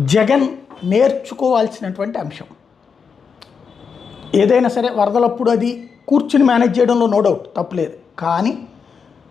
జగన్ నేర్చుకోవాల్సినటువంటి అంశం. ఏదైనా సరే వరదలప్పుడు అది కూర్చుని మేనేజ్ చేయడంలో నో డౌట్ తప్పులేదు. కానీ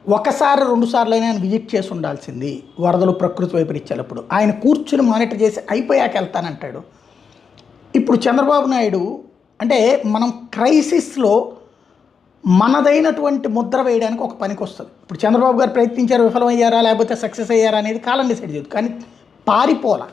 ఒకసారి రెండుసార్లు అయినా ఆయన విజిట్ చేసి ఉండాల్సింది వరదలు ప్రకృతి వైపరీత్యాలప్పుడు ఆయన కూర్చుని మానిటర్ చేసి అయిపోయాక వెళ్తానంటాడు. ఇప్పుడు చంద్రబాబు నాయుడు అంటే మనం క్రైసిస్లో మనదైనటువంటి ముద్ర వేయడానికి ఒక పనికి వస్తుంది. ఇప్పుడు చంద్రబాబు గారు ప్రయత్నించారు విఫలమయ్యారా లేకపోతే సక్సెస్ అయ్యారా అనేది కాలం డిసైడ్ చేయదు కానీ పారిపోలా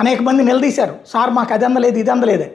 అనేక మంది నిలదీశారు. సార్ మాకు అది అందలేదు ఇది అందలేదు.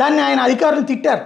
దాన్ని ఆయన అధికారులు తిట్టారు.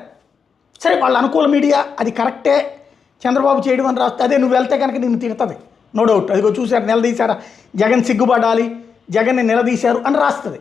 సరే వాళ్ళ అనుకూల మీడియా అది కరెక్టే. చంద్రబాబు చేయడం అని రాస్తే అదే నువ్వు వెళ్తే కనుక నిన్ను తిడుతుంది. No doubt. అదిగో చూశారు నిలదీశారా? జగన్ సిగ్గుపడాలి. జగన్ని నిలదీశారు అని రాస్తుంది.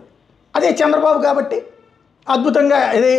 అదే చంద్రబాబు కాబట్టి అద్భుతంగా అదే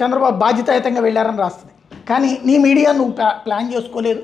చంద్రబాబు బాధ్యతాయుతంగా వెళ్ళారని రాస్తుంది. కానీ నీ మీడియా నువ్వు ప్లాన్ చేసుకోలేదు.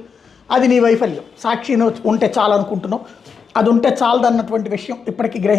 అది నీ వైఫల్యం. సాక్షి ఉంటే చాలనుకుంటున్నావు అది ఉంటే చాలదన్నటువంటి విషయం ఇప్పటికీ గ్రహించ